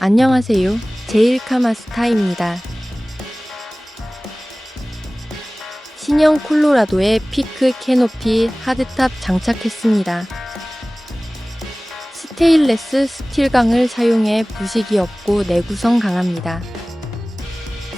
안녕하세요. 제일카마스타입니다. 신형 콜로라도에 피크 캐노피 하드탑 장착했습니다. 스테인레스 스틸강을 사용해 부식이 없고 내구성 강합니다.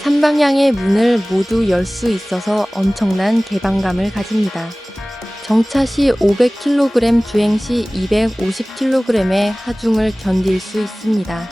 3방향의 문을 모두 열 수 있어서 엄청난 개방감을 가집니다. 정차 시 500kg 주행 시 250kg의 하중을 견딜 수 있습니다.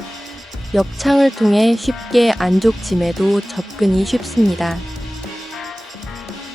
옆창을 통해 쉽게 안쪽 짐에도 접근이 쉽습니다.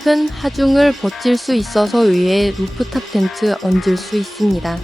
큰 하중을 버틸 수 있어서 위에 루프탑 텐트 얹을 수 있습니다.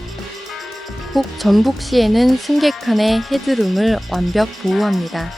혹 전복 시에는 승객칸의 헤드룸을 완벽 보호합니다.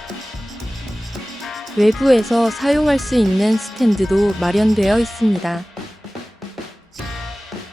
외부에서 사용할 수 있는 스탠드도 마련되어 있습니다.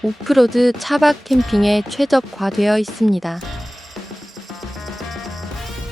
오프로드 차박 캠핑에 최적화되어 있습니다.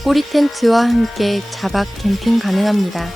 꼬리 텐트와 함께 차박 캠핑 가능합니다.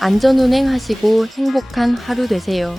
안전 운행 하시고 행복한 하루 되세요.